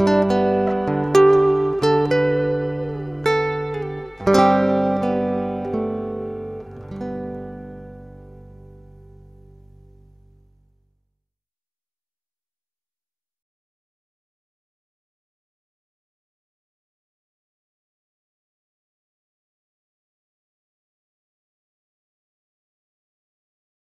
Música